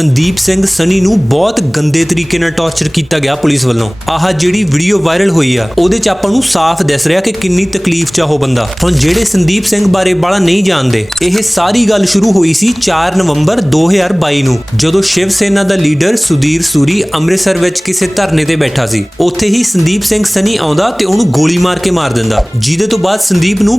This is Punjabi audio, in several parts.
ਸੰਦੀਪ ਸਿੰਘ ਸਨੀ ਨੂੰ ਬਹੁਤ ਗੰਦੇ ਤਰੀਕੇ ਨਾਲ ਟੌਰਚਰ ਕੀਤਾ ਗਿਆ ਪੁਲਿਸ ਵੱਲੋਂ। ਆਹ ਜਿਹੜੀ ਵੀਡੀਓ ਵਾਇਰਲ ਹੋਈ ਆ, ਉਹਦੇ 'ਚ ਆਪਾਂ ਨੂੰ ਸਾਫ਼ ਦਿਸ ਰਿਹਾ ਕਿ ਕਿੰਨੀ ਤਕਲੀਫ 'ਚ ਆ ਉਹ ਬੰਦਾ। ਹੁਣ ਜਿਹੜੇ ਸੰਦੀਪ ਸਿੰਘ ਬਾਰੇ ਬਾਲਾ ਨਹੀਂ ਜਾਣਦੇ, ਇਹ ਸਾਰੀ ਗੱਲ ਸ਼ੁਰੂ ਹੋਈ ਸੀ 4 ਨਵੰਬਰ 2022 ਨੂੰ, ਜਦੋਂ ਸ਼ਿਵ ਸੈਨਾ ਦਾ ਲੀਡਰ ਸੁਧੀਰ ਸੂਰੀ ਅੰਮ੍ਰਿਤਸਰ ਵਿੱਚ ਕਿਸੇ ਧਰਨੇ ਤੇ ਬੈਠਾ ਸੀ। ਉੱਥੇ ਹੀ ਸੰਦੀਪ ਸਿੰਘ ਸਨੀ ਆਉਂਦਾ ਤੇ ਉਹਨੂੰ ਗੋਲੀ ਮਾਰ ਕੇ ਮਾਰ ਦਿੰਦਾ। ਜਿਹਦੇ ਤੋਂ ਬਾਅਦ ਸੰਦੀਪ ਨੂੰ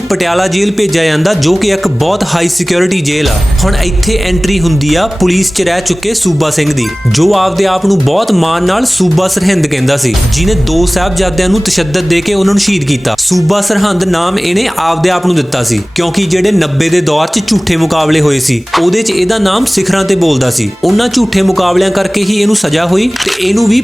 ਪਟਿਆਲਾ ਜੇਲ੍ਹ ਭੇਜਿਆ ਜਾਂਦਾ, ਜੋ ਕਿ ਇੱਕ ਬਹੁਤ ਹਾਈ ਸਿਕਿਉਰਿਟੀ ਜੇਲ੍ਹ ਆ। ਹੁਣ ਇੱਥੇ ਐਂਟਰੀ ਹੁੰਦੀ ਆ, ਪੁਲਿਸ 'ਚ ਰਹਿ ਚੁੱਕੇ ਸੂਬਾ ਸਿੰਘ ਦੀ, ਜੋ ਆਪਦੇ ਆਪ ਨੂੰ ਬਹੁਤ ਮਾਣ ਨਾਲ ਸੂਬਾ ਸਰਹਿੰਦ ਕਹਿੰਦਾ ਸੀ ਜਿਨੇ ਦੋ ਸਾਹਿਬਜ਼ਾਦਿਆਂ ਨੂੰ ਤਸ਼ੱਦਦ ਦੇ ਕੇ ਉਹਨਾਂ ਨੂੰ ਸ਼ਹੀਦ ਕੀਤਾ। ਸੂਬਾ ਸਰਹੰਦ ਨਾਮ ਇਹਨੇ ਆਪਦੇ ਆਪ ਨੂੰ ਦਿੱਤਾ ਸੀ, ਕਿਉਂਕਿ ਜਿਹੜੇ 90 ਦੇ ਦੌਰ 'ਚ ਝੂਠੇ ਮੁਕਾਬਲੇ ਹੋਏ ਸੀ, ਉਹਦੇ 'ਚ ਇਹਦਾ ਨਾਮ ਸਿਖਰਾਂ ਤੇ ਬੋਲਦਾ ਸੀ। ਉਹਨਾਂ ਝੂਠੇ ਮੁਕਾਬਲਿਆਂ ਕਰਕੇ ਹੀ ਇਹਨੂੰ ਸਜ਼ਾ ਹੋਈ ਤੇ ਇਹਨੂੰ ਵੀ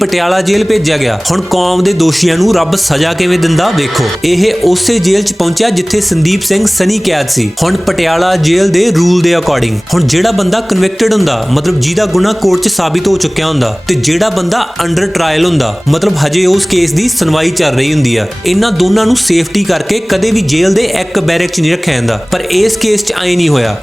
ਪਟਿਆਲਾ ਜੇਲ੍ਹ ਭੇਜਿਆ ਗਿਆ। ਹੁਣ ਕੌਮ ਦੇ ਦੋਸ਼ੀਆਂ ਨੂੰ ਰੱਬ ਸਜ਼ਾ ਕਿਵੇਂ ਦਿੰਦਾ ਵੇਖੋ। ਇਹ ਉਸੇ ਜੇਲ੍ਹ 'ਚ ਪਹੁੰਚਿਆ ਜਿੱਥੇ ਸੰਦੀਪ ਸਿੰਘ ਸਨੀ ਕੈਦ ਸੀ। ਹੁਣ ਪਟਿਆਲਾ ਜੇਲ੍ਹ ਦੇ ਰੂਲ ਦੇ ਅਕੋਰਡਿੰਗ ਹੁਣ ਜਿਹੜਾ ਬੰਦਾ ਕਨਵਿਕਟਡ ਹੁੰਦਾ, ਮਤਲਬ ਜਿਹਦਾ ਗੁਨਾਹ ਕੋਰਟ 'ਚ ਸਾਬਿਤ ਹੋ ਚੁੱਕਿਆ ਹੁੰਦਾ ਤੇ ਜਿਹੜਾ ਬੰਦਾ ਅੰਡਰ ਟ੍ਰਾਇਲ ਹੁੰਦਾ, ਮਤਲਬ ਹਜੇ ਉਸ ਕੇਸ ਦੀ ਸੁਣਵਾਈ ਚੱਲ ਰਹੀ ਹੁੰਦੀ ਆ। ਇਹਨਾਂ ਦੋਨਾਂ ਨੂੰ ਸੇਫਟੀ ਕਰਕੇ ਕਦੇ ਵੀ ਜੇਲ੍ਹ ਦੇ ਇੱਕ ਬੈਰਕ 'ਚ ਨਹੀਂ ਰੱਖਿਆ ਜਾਂਦਾ। ਪਰ ਇਸ ਕੇਸ 'ਚ ਐ ਨਹੀਂ ਹੋਇਆ।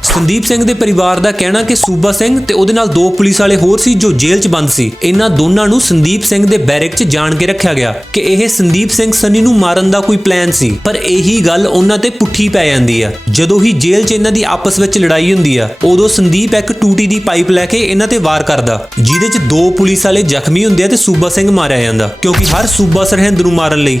ਸੰਦੀਪ ਸਿੰਘ ਦੇ ਪਰਿਵਾਰ ਦਾ ਕਹਿਣਾ ਕਿ ਸੂਬਾ ਸਿੰਘ ਤੇ ਉਹਦੇ ਨਾਲ ਦੋ ਪੁਲਿਸ ਵਾਲੇ ਹੋਰ ਸੀ ਜੋ ਜੇਲ੍ਹ 'ਚ ਬੰਦ ਸੀ। ਇਹਨਾਂ ਦੋਨਾਂ ਨੂੰ ਸੰਦੀਪ ਸਿੰਘ ਦੇ ਬੈਰਕ 'ਚ ਜਾਣ ਕੇ ਰੱਖਿਆ ਗਿਆ ਕਿ ਇਹ ਸੰਦੀਪ ਸਿੰਘ ਸਨੀ ਨੂੰ ਮਾਰਨ ਦਾ ਕੋਈ ਪਲਾਨ ਸੀ। ਪਰ ਇਹੀ ਗੱਲ ਉਹਨਾਂ ਤੇ ਪੁੱਠੀ ਪੈ ਜਾਂਦੀ ਆ। ਜਦੋਂ ਹੀ ਜੇਲ੍ਹ 'ਚ ਇਹਨਾਂ ਦੀ ਆਪਸ ਵਿੱਚ ਲੜਾਈ ਹੁੰਦੀ ਆ, ਉਦੋਂ ਸੰਦੀਪ ਇੱਕ ਟੂਟੀ ਦੀ ਪਾਈਪ ਲੈ ਕੇ ਇਹਨਾਂ ਤੇ ਵਾਰ ਕਰਦਾ। ਜਿਹਦੇ 'ਚ ਦੋ ਪੁਲਿਸ ਵਾਲੇ ਜ਼ਖਮੀ ਹੁੰਦੇ ਆ ਤੇ ਸੂਬਾ ਸਿੰਘ ਮਾਰਿਆ ਜਾਂਦਾ। ਕਿਉਂਕਿ ਹਰ ਸੂਬਾ ਸਰਹਿੰਦ ਨੂੰ ਮਾਰਨ ਲਈ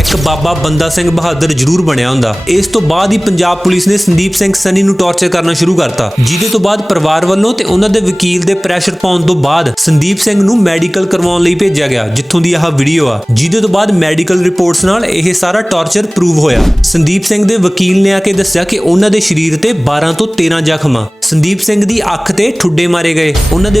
ਇੱਕ ਬਾਬਾ ਬੰਦਾ ਸਿੰਘ ਬਹਾਦਰ ਜ਼ਰੂਰ ਬਣਿਆ ਹੁੰਦਾ। ਇਸ ਤੋਂ ਬਾਅਦ ਹੀ ਪੰਜਾਬ ਪੁਲਿਸ ਨੇ ਸੰਦੀਪ ਸਿੰਘ ਸਨੀ ਨੂੰ ਟੌਰਚਰ ਕਰਨਾ ਸ਼ੁਰੂ ਕਰਤਾ। ਜਿਹਦੇ ਤੋਂ ਬਾਅਦ ਪਰਿਵਾਰ ਵੱਲੋਂ ਤੇ ਉਹਨਾਂ ਦੇ ਵਕੀਲ ਦੇ ਪ੍ਰੈਸ਼ਰ ਪਾਉਣ ਤੋਂ ਬਾਅਦ ਸੰਦੀਪ ਸਿੰਘ ਨੂੰ ਮੈਡੀਕਲ ਕਰਵਾਉਣ ਲਈ ਭੇਜਿਆ ਗਿਆ, ਜਿੱਥੋਂ ਦੀ ਆਹ ਵੀਡੀਓ ਆ। ਜਿਹਦੇ ਤੋਂ ਬਾਅਦ ਮੈਡੀਕਲ ਰਿਪੋਰਟਸ ਨਾਲ ਇਹ ਸਾਰਾ ਟੌਰਚਰ ਪ੍ਰੂਵ ਹੋਇਆ। ਸੰਦੀਪ ਸਿੰਘ ਦੇ ਵਕੀਲ ਨੇ ਆ ਕੇ ਦੱਸਿਆ ਕਿ ਉਹਨਾਂ ਦੇ ਸਰੀਰ ਤੇ 12 ਤੋਂ 13 ਜ਼ਖਮ ਆ। ਸੰਦੀਪ ਸਿੰਘ ਦੀ ਅੱਖ ਤੇ ਠੁੱਡੇ ਮਾਰੇ ਗਏ। ਉਹਨਾਂ ਦੇ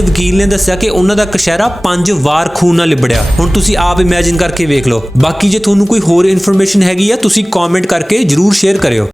ਵਕੀਲ ਨੇ ਦੱਸਿਆ ਕਿ ਉਹਨਾਂ ਦਾ ਕਸ਼ਹਿਰਾ ਪੰਜ ਵਾਰ ਖੂਨ ਨਾਲ ਲਿਬੜਿਆ। ਹੁਣ ਤੁਸੀਂ ਆਪ ਇਮੇਜਿਨ ਕਰਕੇ ਵੇਖ ਲਓ। ਬਾਕੀ ਜੇ ਤੁਹਾਨੂੰ ਕੋਈ ਹੋਰ ਇਨਫੋਰਮੇਸ਼ਨ ਹੈਗੀ ਆ, ਤੁਸੀਂ ਕਮੈਂਟ ਕਰਕੇ ਜਰੂਰ ਸ਼ੇਅਰ ਕਰਿਓ।